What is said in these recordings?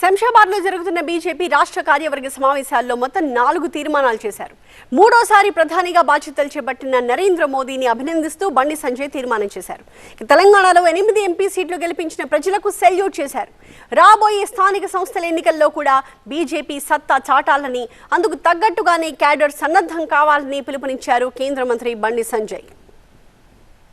శంషాబాద్లో జరుగుతున్న బీజేపీ రాష్ట్ర కార్యవర్గ సమావేశాల్లో మొత్తం నాలుగు తీర్మానాలు చేశారు. మూడోసారి ప్రధానిగా బాధ్యతలు చేపట్టిన నరేంద్ర మోదీని అభినందిస్తూ బండి సంజయ్ తీర్మానం చేశారు. తెలంగాణలో ఎనిమిది ఎంపీ సీట్లు గెలిపించిన ప్రజలకు సెల్యూట్ చేశారు. రాబోయే స్థానిక సంస్థల ఎన్నికల్లో కూడా బీజేపీ సత్తా చాటాలని అందుకు తగ్గట్టుగానే క్యాడర్ సన్నద్ధం కావాలని పిలుపునిచ్చారు కేంద్ర మంత్రి బండి సంజయ్.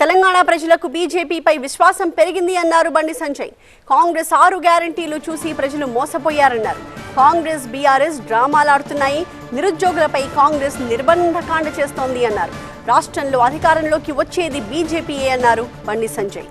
తెలంగాణ ప్రజలకు బీజేపీపై విశ్వాసం పెరిగింది అన్నారు బండి సంజయ్. కాంగ్రెస్ ఆరు గ్యారంటీలు చూసి ప్రజలు మోసపోయారన్నారు. కాంగ్రెస్ బీఆర్ఎస్ డ్రామాలాడుతున్నాయి నిరుద్యోగులపై కాంగ్రెస్ నిర్బంధకాండ చేస్తోంది అన్నారు. రాష్ట్రంలో అధికారంలోకి వచ్చేది బీజేపీయే అన్నారు బండి సంజయ్.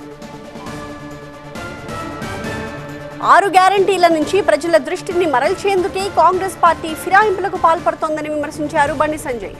ఆరు గ్యారంటీల నుంచి ప్రజల దృష్టిని మరల్చేందుకే కాంగ్రెస్ పార్టీ ఫిరాయింపులకు పాల్పడుతోందని విమర్శించారు బండి సంజయ్.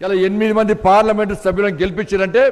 ఇలా ఎనిమిది మంది పార్లమెంటు సభ్యులను గెలిపించారంటే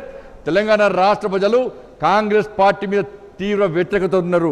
తెలంగాణ రాష్ట్ర ప్రజలు కాంగ్రెస్ పార్టీ మీద తీవ్ర వ్యతిరేకత ఉన్నారు.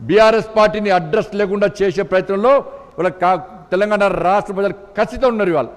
బీఆర్ఎస్ పార్టీని అడ్రస్ లేకుండా చేసే ప్రయత్నంలో ఇవాళ కా తెలంగాణ రాష్ట్ర ప్రజలు ఖచ్చితంగా ఉన్నారు ఇవాళ.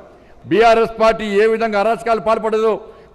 బీఆర్ఎస్ పార్టీ ఏ విధంగా అరాచకాలు పాల్పడదు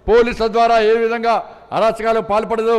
పోలీసుల ద్వారా ఏ విధంగా అరాచకాలు పాల్పడదు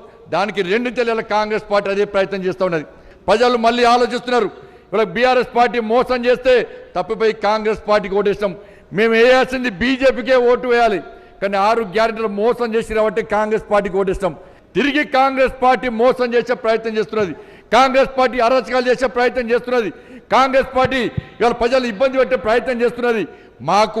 దానికి రెండు తెలియాల కాంగ్రెస్ పార్టీ అదే ప్రయత్నం చేస్తూ ఉన్నది. ప్రజలు మళ్ళీ ఆలోచిస్తున్నారు. ఇవాళ బీఆర్ఎస్ పార్టీ మోసం చేస్తే తప్పిపోయి కాంగ్రెస్ పార్టీకి ఓటేస్తాం. మేము వేయాల్సింది బీజేపీకే ఓటు వేయాలి. కానీ ఆరు గ్యారెంటీలు మోసం చేసి కాబట్టి కాంగ్రెస్ పార్టీకి ఓటేస్తాం. తిరిగి కాంగ్రెస్ పార్టీ మోసం చేసే ప్రయత్నం చేస్తున్నది. కాంగ్రెస్ పార్టీ అరాచకాలు చేసే ప్రయత్నం చేస్తున్నది. కాంగ్రెస్ పార్టీ ఇవాళ ప్రజలు ఇబ్బంది పెట్టే ప్రయత్నం చేస్తున్నది. మాకు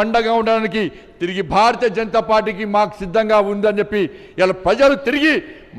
అండగా ఉండడానికి తిరిగి భారతీయ జనతా పార్టీకి మాకు సిద్ధంగా ఉందని చెప్పి ఇలా ప్రజలు తిరిగి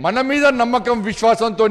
మన మీద నమ్మకం విశ్వాసంతో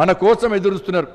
మన కోసం ఎదురుస్తున్నారు.